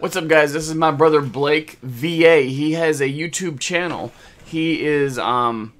What's up, guys? This is my brother Blake VA. He has a YouTube channel. He is um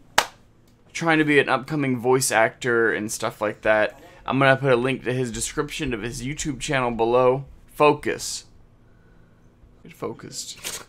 trying to be an upcoming voice actor and stuff like that. I'm gonna put a link to his description of his YouTube channel below. Focus. Get focused.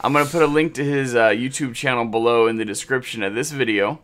I'm gonna put a link to his uh, YouTube channel below in the description of this video.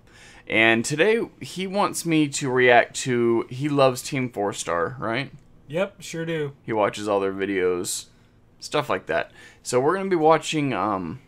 And today he wants me to react to. He loves Team Four Star, right? Yep, sure do. He watches all their videos, stuff like that. So we're gonna be watching um,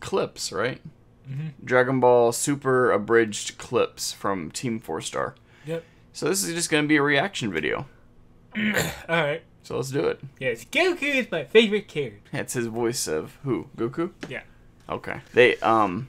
clips, right? Mm-hmm. Dragon Ball Super abridged clips from Team Four Star. Yep. So this is just gonna be a reaction video. Alright. So let's do it. Yes, Goku is my favorite character. That's his voice of who? Goku. Yeah. Okay. They um,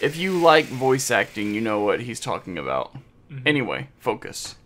if you like voice acting, you know what he's talking about. Mm-hmm. Anyway, focus.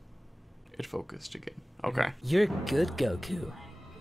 It focused again. Okay. You're good Goku,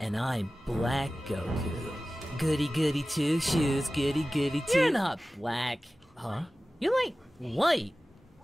and I'm black Goku. Goody goody two shoes, goody goody two. You're not black, huh? You're like white,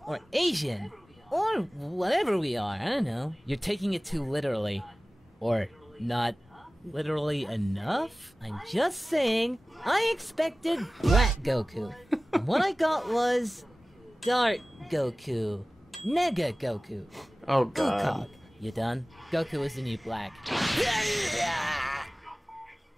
or Asian, or whatever we are. I don't know. You're taking it too literally, or not literally enough. I'm just saying. I expected black Goku. And what I got was dark Goku, Nega Goku. Oh God. You done? Goku is the new black.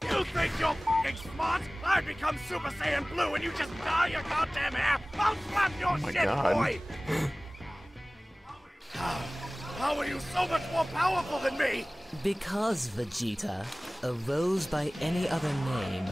You think you're f***ing smart? I become Super Saiyan Blue and you just dye your goddamn hair! I'll slap your oh my shit, God. boy! How are you so much more powerful than me? Because Vegeta, a rose by any other name,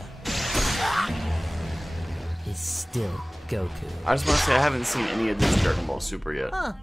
is still Goku. I just want to say I haven't seen any of this Dragon Ball Super yet. Huh.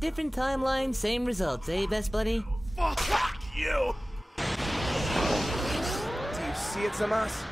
Different timeline, same results, eh, best buddy? Fuck you! Do you see it, Zamas?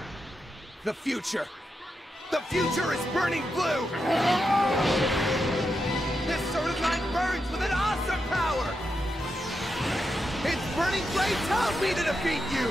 The future! The future is burning blue! This sword line burns with an awesome power! Its burning blade tells me to defeat you!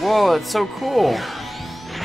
Whoa, that's so cool.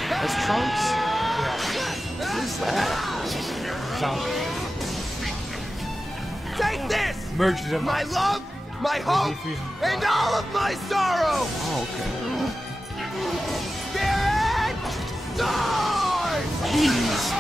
That's Trunks. Who's that? Sounds Take this! merged them. My love, my hope, and all of my sorrow! Oh, okay. Spirit! Source!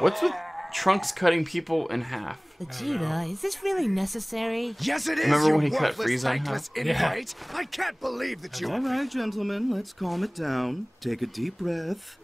What's with Trunks cutting people in half? Vegeta, is this really necessary? Yes, it is, Remember you when he cut worthless, Frieza in thankless half? ingrate! I can't believe that you... All right, gentlemen, let's calm it down. Take a deep breath.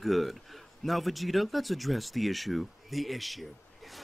Good. Now, Vegeta, let's address the issue. The issue.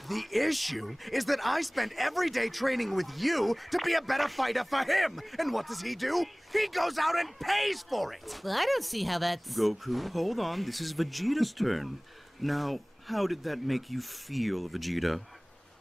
The issue is that I spend every day training with you to be a better fighter for him. And what does he do? He goes out and pays for it. Well, I don't see how that's. Goku, hold on. This is Vegeta's turn. Now, how did that make you feel, Vegeta?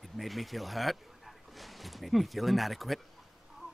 It made me feel hurt. It made me feel inadequate.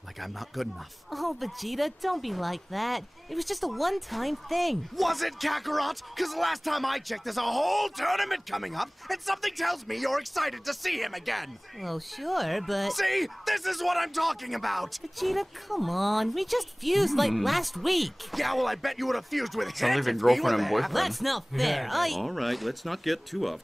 Like I'm not good enough. Oh, Vegeta, don't be like that. It was just a one time thing. Was it, Kakarot? Because the last time I checked, there's a whole tournament coming up, and something tells me you're excited to see him again. Well, sure, but. See? This is what I'm talking about. Vegeta, come on. We just fused like hmm. last week. Yeah, well, I bet you would have fused with Sounds him. like the girlfriend and boyfriend. That's not fair. I. All right, let's not get too off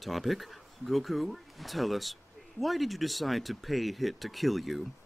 topic. Goku, tell us, why did you decide to pay Hit to kill you?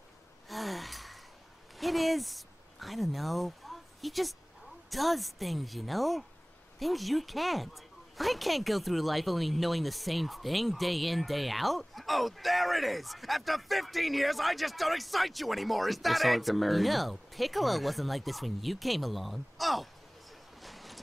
It is. I don't know. He just does things, you know? Things you can't. I can't go through life only knowing the same thing day in, day out. Oh, there it is. After 15 years, I just don't excite you anymore. Is that sound it? like. No, Piccolo wasn't like this when you came along. Oh.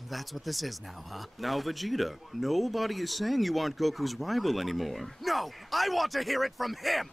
That's what this is now, huh? Now, Vegeta, nobody is saying you aren't Goku's rival anymore. No, I want to hear it from him.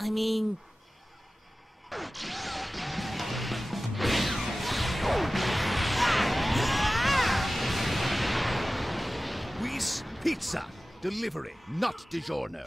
I mean, Whis Pizza. Delivery, not DiGiorno.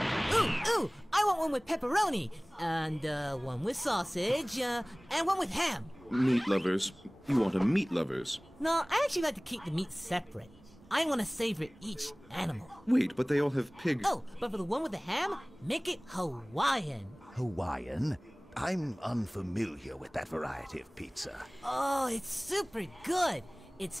ooh, ooh, I want one with pepperoni, and uh, one with sausage, uh, and one with ham. Meat lovers. You want a meat lovers. No, I actually like to keep the meat separate. I want to savor each animal. Wait, but they all have pig. Oh, but for the one with the ham, make it Hawaiian. Hawaiian? I'm unfamiliar with that variety of pizza. Oh, it's super good. It's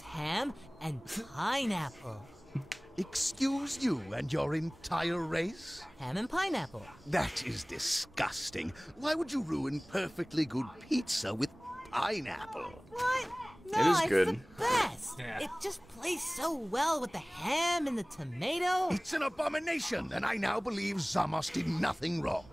ham and pineapple. Excuse you and your entire race? Ham and pineapple. That is disgusting. Why would you ruin perfectly good pizza with pineapple? What? No, It is it's good. the best. Yeah. It just plays so well with the ham and the tomato. It's an abomination, and I now believe Zamos did nothing wrong.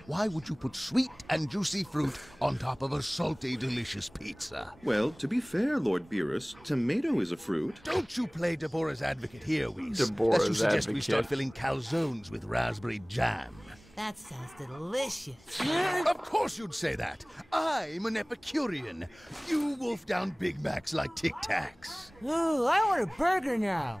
Why would you put sweet and juicy fruit on top of a salty, delicious pizza? Well, to be fair, Lord Beerus, tomato is a fruit. Don't you play Deborah's advocate here, Whis. Deborah's Lest you suggest we start filling calzones with raspberry jam. That sounds delicious. Of course you'd say that. I'm an Epicurean. You wolf down Big Macs like Tic Tacs. Ooh, I want a burger now.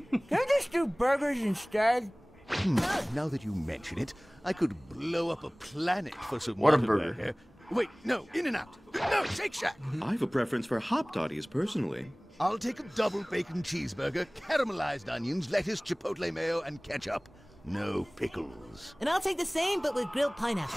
Can I just do burgers instead? Hmm, now that you mention it, I could blow up a planet for some What a Whataburger. burger. Wait, no, In-N-Out. No, Shake Shack. I've a preference for Hopdoddy's, personally. I'll take a double bacon cheeseburger, caramelized onions, lettuce, chipotle mayo, and ketchup. No pickles. And I'll take the same, but with grilled pineapple.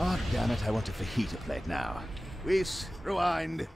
Oh, damn it, I want a fajita plate now. Whis, rewind.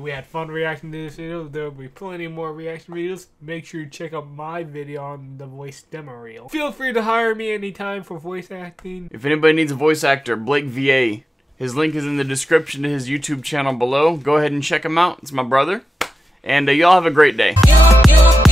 We had fun reacting to this video. There will be plenty more reaction videos. Make sure you check out my video on the voice demo reel. Feel free to hire me anytime for voice acting. If anybody needs a voice actor, Blake VA. His link is in the description to his YouTube channel below. Go ahead and check him out. It's my brother. And uh, y'all have a great day. You, you,